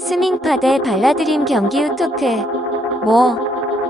스밍파 대 발라드림 경기 후 토크. 뭐,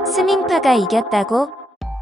스밍파가 이겼다고?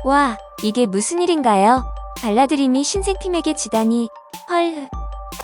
와, 이게 무슨 일인가요? 발라드림이 신생팀에게 지다니, 헐.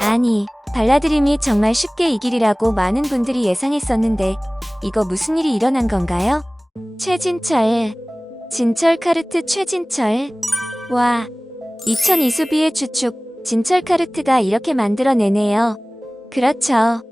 아니, 발라드림이 정말 쉽게 이기리라고 많은 분들이 예상했었는데, 이거 무슨 일이 일어난 건가요? 최진철. 진철 카르트 최진철. 와, 2002 수비의 주축, 진철 카르트가 이렇게 만들어내네요. 그렇죠.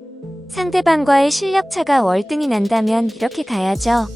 상대방과의 실력 차가 월등히 난다면 이렇게 가야죠.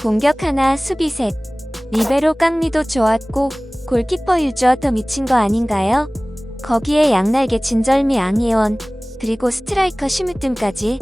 공격 하나, 수비 셋. 리베로 깡리도 좋았고, 골키퍼 일주어 더 미친 거 아닌가요? 거기에 양날개 진절미 앙예원, 그리고 스트라이커 심으뜸까지.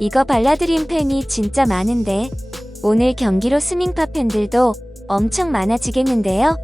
이거 발라드림 팬이 진짜 많은데, 오늘 경기로 스밍파 팬들도 엄청 많아지겠는데요?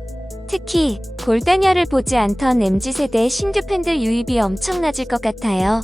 특히 골대녀를 보지 않던 MZ세대 신규 팬들 유입이 엄청나질 것 같아요.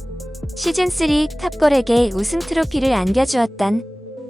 시즌3 탑골에게 우승 트로피를 안겨주었던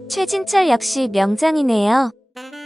최진철 역시 명장이네요.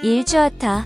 일주어터.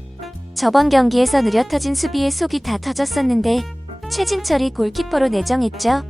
저번 경기에서 느려터진 수비에 속이 다 터졌었는데 최진철이 골키퍼로 내정했죠.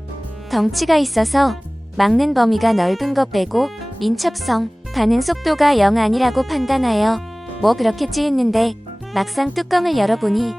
덩치가 있어서 막는 범위가 넓은 것 빼고 민첩성, 반응 속도가 영 아니라고 판단하여 뭐 그렇겠지 했는데 막상 뚜껑을 열어보니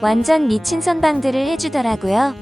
완전 미친 선방들을 해주더라고요.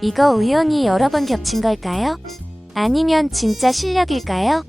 이거 우연히 여러 번 겹친 걸까요? 아니면 진짜 실력일까요?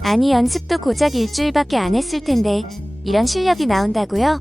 아니 연습도 고작 일주일밖에 안 했을 텐데 이런 실력이 나온다고요?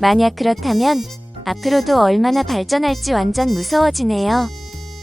만약 그렇다면 앞으로도 얼마나 발전할지 완전 무서워지네요.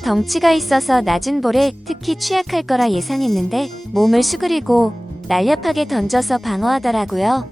덩치가 있어서 낮은 볼에 특히 취약할 거라 예상했는데 몸을 수그리고 날렵하게 던져서 방어하더라고요.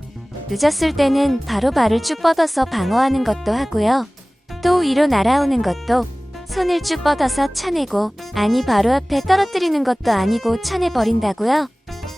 늦었을 때는 바로 발을 쭉 뻗어서 방어하는 것도 하고요. 또 위로 날아오는 것도 손을 쭉 뻗어서 쳐내고 아니 바로 앞에 떨어뜨리는 것도 아니고 쳐내버린다고요.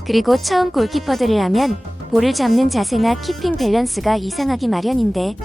그리고 처음 골키퍼들을 하면 볼을 잡는 자세나 키핑 밸런스가 이상하기 마련인데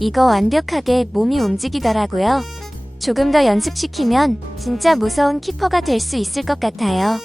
이거 완벽하게 몸이 움직이더라고요. 조금 더 연습시키면 진짜 무서운 키퍼가 될 수 있을 것 같아요.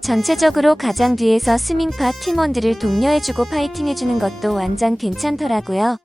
전체적으로 가장 뒤에서 스밍파 팀원들을 독려해주고 파이팅해주는 것도 완전 괜찮더라고요.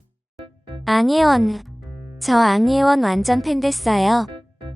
앙예원. 저 앙예원 완전 팬 됐어요.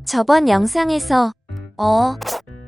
저번 영상에서 어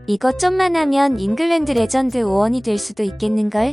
이거 좀만 하면 잉글랜드 레전드 오원이 될 수도 있겠는걸?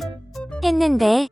했는데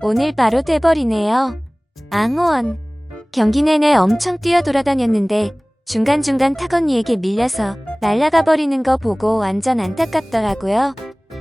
오늘 바로 돼버리네요. 앙원 경기 내내 엄청 뛰어 돌아다녔는데 중간중간 타건니에게 밀려서 날아가 버리는 거 보고 완전 안타깝더라고요.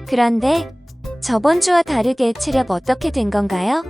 그런데 저번 주와 다르게 체력 어떻게 된 건가요?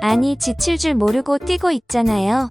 아니 지칠 줄 모르고 뛰고 있잖아요.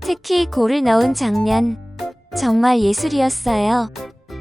특히 골을 넣은 장면 정말 예술이었어요.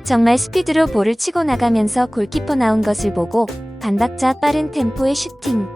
정말 스피드로 볼을 치고 나가면서 골키퍼 나온 것을 보고 반박자 빠른 템포의 슈팅.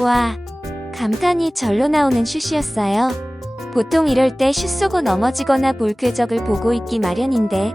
와, 감탄이 절로 나오는 슛이었어요. 보통 이럴 때 슛 쏘고 넘어지거나 볼 궤적을 보고 있기 마련인데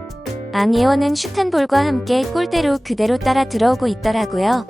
앙예원은 슛한 볼과 함께 골대로 그대로 따라 들어오고 있더라고요.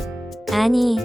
아니,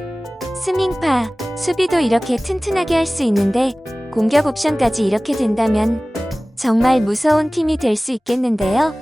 스밍파, 수비도 이렇게 튼튼하게 할 수 있는데 공격 옵션까지 이렇게 된다면 정말 무서운 팀이 될 수 있겠는데요?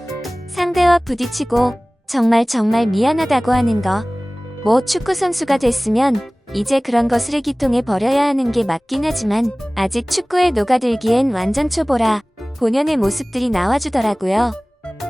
상대와 부딪히고 정말 정말 미안하다고 하는 거. 뭐 축구 선수가 됐으면 이제 그런 거 쓰레기통에 버려야 하는 게 맞긴 하지만 아직 축구에 녹아들기엔 완전 초보라 본연의 모습들이 나와주더라고요.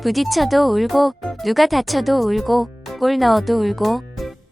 부딪혀도 울고 누가 다쳐도 울고 골 넣어도 울고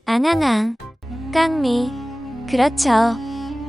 앙앙앙 깡미 그렇죠.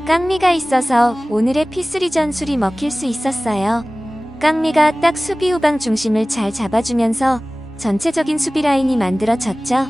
깡미가 있어서 오늘의 P3 전술이 먹힐 수 있었어요. 깡미가 딱 수비 후방 중심을 잘 잡아주면서 전체적인 수비 라인이 만들어졌죠.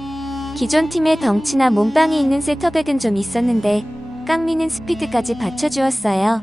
기존 팀의 덩치나 몸빵이 있는 세터백은 좀 있었는데 깡미는 스피드까지 받쳐주었어요.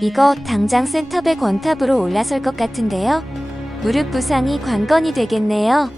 이거 당장 센터백 원탑으로 올라설 것 같은데요. 무릎 부상이 관건이 되겠네요.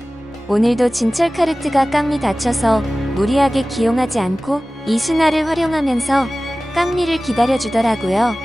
오늘도 진철 카르트가 깡미 다쳐서 무리하게 기용하지 않고 이순아를 활용하면서 깡미를 기다려주더라고요.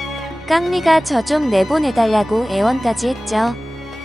깡미가 저 좀 내보내달라고 애원까지 했죠.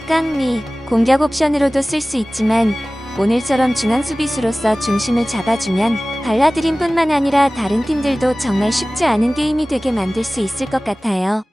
깡미, 공격 옵션으로도 쓸 수 있지만 오늘처럼 중앙 수비수로서 중심을 잡아주면 발라드림 뿐만 아니라 다른 팀들도 정말 쉽지 않은 게임이 되게 만들 수 있을 것 같아요.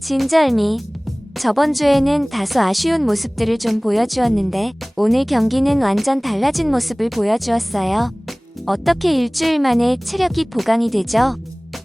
진절미. 저번 주에는 다소 아쉬운 모습들을 좀 보여주었는데 오늘 경기는 완전 달라진 모습을 보여주었어요. 어떻게 일주일 만에 체력이 보강이 되죠?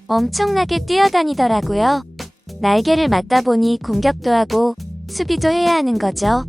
엄청나게 뛰어다니더라고요. 날개를 맞다 보니 공격도 하고 수비도 해야 하는 거죠.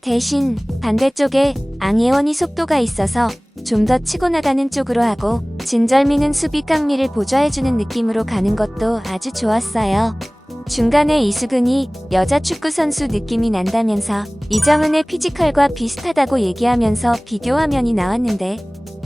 대신 반대쪽에 앙예원이 속도가 있어서 좀 더 치고 나가는 쪽으로 하고 진절미는 수비 깡미를 보좌해주는 느낌으로 가는 것도 아주 좋았어요. 중간에 이수근이 여자 축구 선수 느낌이 난다면서 이정은의 피지컬과 비슷하다고 얘기하면서 비교 화면이 나왔는데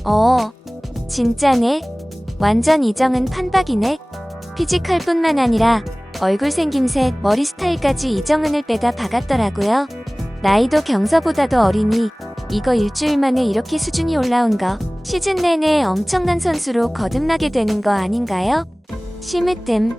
어 진짜네 완전 이정은 판박이네 피지컬뿐만 아니라 얼굴 생김새 머리 스타일까지 이정은을 빼다 박았더라고요 나이도 경서보다도 어리니 이거 일주일 만에 이렇게 수준이 올라온 거 시즌 내내 엄청난 선수로 거듭나게 되는 거 아닌가요? 심으뜸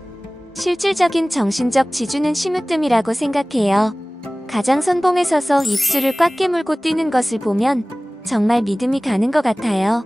실질적인 정신적 지주는 심으뜸이라고 생각해요. 가장 선봉에 서서 입술을 꽉 깨물고 뛰는 것을 보면 정말 믿음이 가는 것 같아요.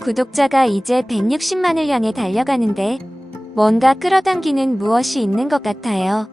구독자가 이제 160만을 향해 달려가는데 뭔가 끌어당기는 무엇이 있는 것 같아요.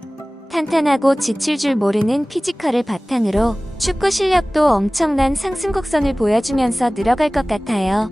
탄탄하고 지칠 줄 모르는 피지컬을 바탕으로 축구 실력도 엄청난 상승 곡선을 보여주면서 늘어갈 것 같아요.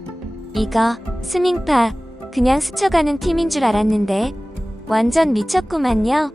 이거 스밍파 그냥 스쳐가는 팀인 줄 알았는데 완전 미쳤구만요.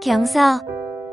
경서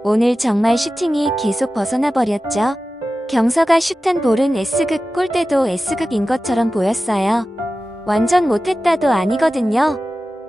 오늘 정말 슈팅이 계속 벗어나 버렸죠. 경서가 슛한 볼은 S극 골대도 S극인 것처럼 보였어요. 완전 못했다도 아니거든요.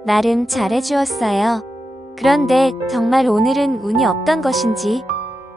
나름 잘해주었어요. 그런데 정말 오늘은 운이 없던 것인지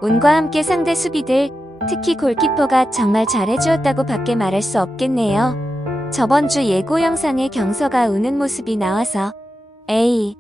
운과 함께 상대 수비들 특히 골키퍼가 정말 잘해주었다고 밖에 말할 수 없겠네요. 저번 주 예고 영상에 경서가 우는 모습이 나와서 에이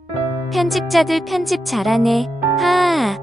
편집자들 편집 잘하네 하하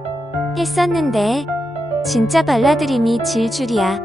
했었는데 진짜 발라드림이 질 줄이야.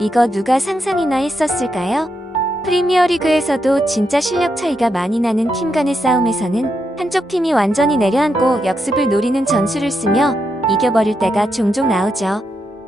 이거 누가 상상이나 했었을까요? 프리미어리그에서도 진짜 실력 차이가 많이 나는 팀 간의 싸움에서는 한쪽 팀이 완전히 내려앉고 역습을 노리는 전술을 쓰며 이겨버릴 때가 종종 나오죠.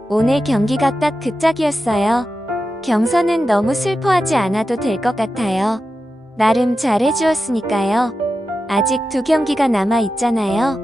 오늘 경기가 딱그 짝이었어요. 경선은 너무 슬퍼하지 않아도 될 것 같아요. 나름 잘해주었으니까요. 아직 두 경기가 남아 있잖아요.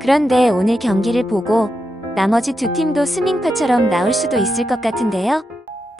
그런데 오늘 경기를 보고 나머지 두 팀도 스밍파처럼 나올 수도 있을 것 같은데요.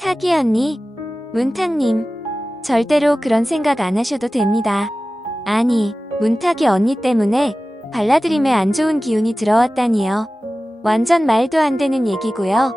타기 언니, 문탁님, 절대로 그런 생각 안 하셔도 됩니다. 아니, 문탁이 언니 때문에 발라드림에 안 좋은 기운이 들어왔다니요. 완전 말도 안 되는 얘기고요.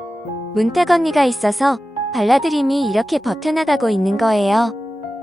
문탁 언니가 있어서 발라드림이 이렇게 버텨나가고 있는 거예요.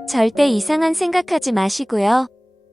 절대 이상한 생각하지 마시고요.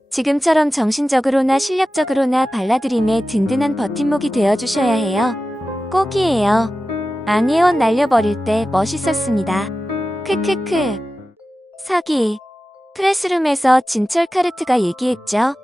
지금처럼 정신적으로나 실력적으로나 발라드림의 든든한 버팀목이 되어주셔야 해요. 꼭이에요. 앙예원 날려버릴 때 멋있었습니다. 크크크. 서기. 프레스룸에서 진철 카르트가 얘기했죠.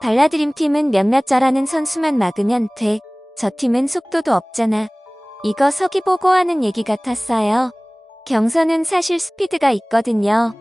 발라드림 팀은 몇몇 잘하는 선수만 막으면 돼. 저 팀은 속도도 없잖아. 이거 서기 보고 하는 얘기 같았어요. 경선은 사실 스피드가 있거든요.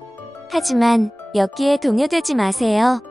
하지만 여기에 동요되지 마세요.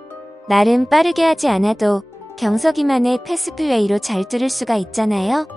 나름 빠르게 하지 않아도 경석이만의 패스 플레이로 잘 뚫을 수가 있잖아요.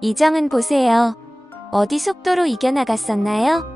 이정은 보세요. 어디 속도로 이겨나갔었나요?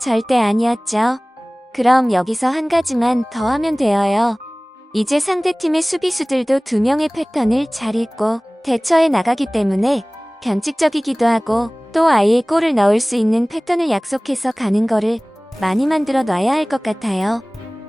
절대 아니었죠. 그럼 여기서 한 가지만 더 하면 되어요. 이제 상대팀의 수비수들도 두 명의 패턴을 잘 읽고 대처해 나가기 때문에 변칙적이기도 하고 또 아예 골을 넣을 수 있는 패턴을 약속해서 가는 거를 많이 만들어 놔야 할 것 같아요.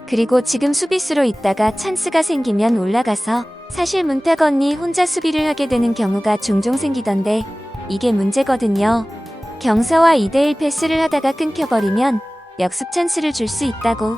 그리고 지금 수비수로 있다가 찬스가 생기면 올라가서 사실 문탁 언니 혼자 수비를 하게 되는 경우가 종종 생기던데 이게 문제거든요. 경사와 2대1 패스를 하다가 끊겨버리면 역습 찬스를 줄 수 있다고.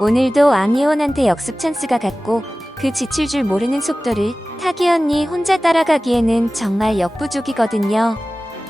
오늘도 앙예원한테 역습 찬스가 갔고 그 지칠 줄 모르는 속도를 타기 언니 혼자 따라가기에는 정말 역부족이거든요.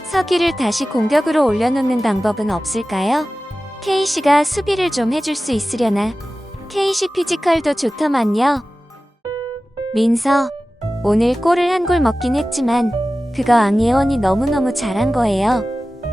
서기를 다시 공격으로 올려놓는 방법은 없을까요? K씨가 수비를 좀 해줄 수 있으려나? K씨 피지컬도 좋더만요. 민서, 오늘 골을 한 골 먹긴 했지만 그거 앙예원이 너무너무 잘한 거예요.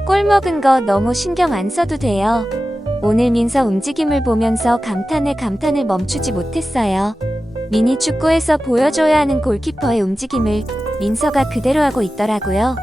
골 먹은 거 너무 신경 안 써도 돼요. 오늘 민서 움직임을 보면서 감탄에 감탄을 멈추지 못했어요. 미니 축구에서 보여줘야 하는 골키퍼의 움직임을 민서가 그대로 하고 있더라고요.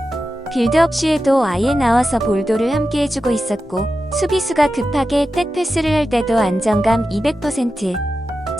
빌드업 시에도 아예 나와서 볼도를 함께 해주고 있었고 수비수가 급하게 백패스를 할 때도 안정감 200%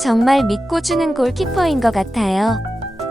정말 믿고 주는 골키퍼인 것 같아요.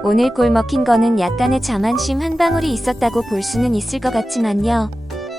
오늘 골 먹힌 거는 약간의 자만심 한 방울이 있었다고 볼 수는 있을 것 같지만요.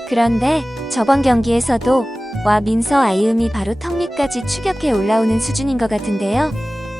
그런데 저번 경기에서도 와 민서 아이음이 바로 턱 밑까지 추격해 올라오는 수준인 것 같은데요.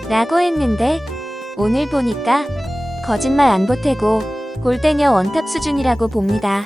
라고 했는데 오늘 보니까 거짓말 안 보태고 골대녀 원탑 수준이라고 봅니다.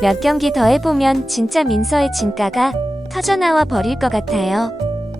몇 경기 더 해보면 진짜 민서의 진가가 터져나와 버릴 것 같아요.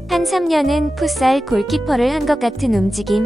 한 3년은 풋살 골키퍼를 한 것 같은 움직임.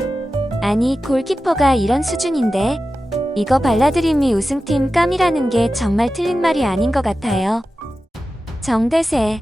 아니, 골키퍼가 이런 수준인데. 이거 발라드림이 우승팀 깜이라는 게 정말 틀린 말이 아닌 것 같아요. 정대세.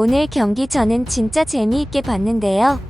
오늘 경기 저는 진짜 재미있게 봤는데요.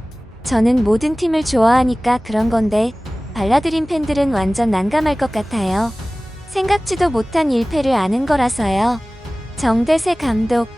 저는 모든 팀을 좋아하니까 그런 건데, 발라드림 팬들은 완전 난감할 것 같아요. 생각지도 못한 일패를 아는 거라서요. 정대세 감독.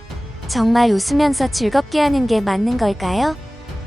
정말 웃으면서 즐겁게 하는 게 맞는 걸까요?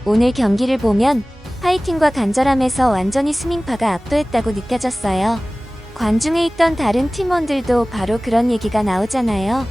오늘 경기를 보면 파이팅과 간절함에서 완전히 스밍파가 압도했다고 느껴졌어요. 관중에 있던 다른 팀원들도 바로 그런 얘기가 나오잖아요.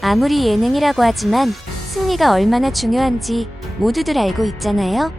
아무리 예능이라고 하지만 승리가 얼마나 중요한지 모두들 알고 있잖아요.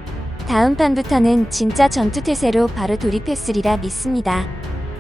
다음 판부터는 진짜 전투태세로 바로 돌입했으리라 믿습니다.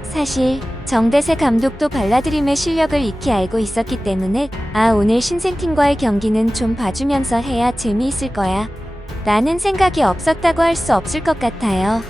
사실 정대세 감독도 발라드림의 실력을 익히 알고 있었기 때문에 아 오늘 신생팀과의 경기는 좀 봐주면서 해야 재미있을 거야 라는 생각이 없었다고 할 수 없을 것 같아요.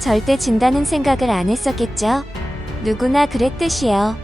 절대 진다는 생각을 안 했었겠죠? 누구나 그랬듯이요.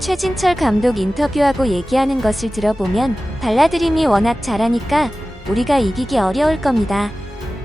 최진철 감독 인터뷰하고 얘기하는 것을 들어보면 발라드림이 워낙 잘하니까 우리가 이기기 어려울 겁니다.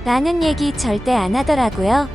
라는 얘기 절대 안 하더라고요.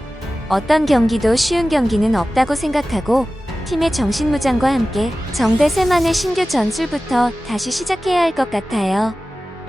어떤 경기도 쉬운 경기는 없다고 생각하고 팀의 정신무장과 함께 정대세만의 신규 전술부터 다시 시작해야 할 것 같아요.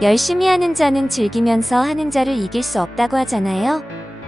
열심히 하는 자는 즐기면서 하는 자를 이길 수 없다고 하잖아요.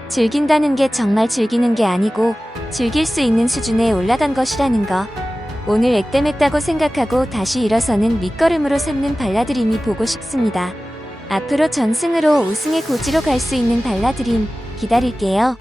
즐긴다는 게 정말 즐기는 게 아니고 즐길 수 있는 수준에 올라간 것이라는 거. 오늘 액땜했다고 생각하고 다시 일어서는 밑거름으로 삼는 발라드림이 보고 싶습니다. 앞으로 전승으로 우승의 고지로 갈 수 있는 발라드림 기다릴게요.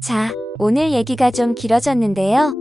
자, 오늘 얘기가 좀 길어졌는데요.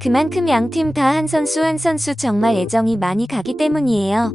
그만큼 양팀 다 한 선수 한 선수 정말 애정이 많이 가기 때문이에요.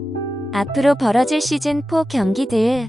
앞으로 벌어질 시즌4 경기들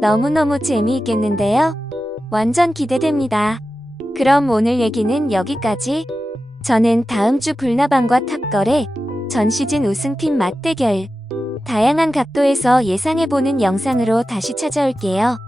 너무너무 재미있겠는데요. 완전 기대됩니다. 그럼 오늘 얘기는 여기까지. 저는 다음 주 불나방과 탑걸의 전 시즌 우승팀 맞대결 다양한 각도에서 예상해보는 영상으로 다시 찾아올게요.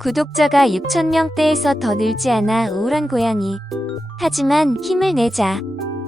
구독자가 6천명대에서 더 늘지 않아 우울한 고양이. 하지만 힘을 내자.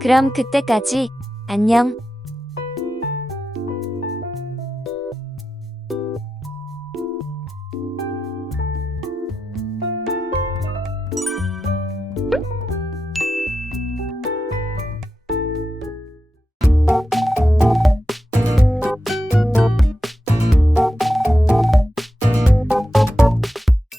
그럼 그때까지 안녕.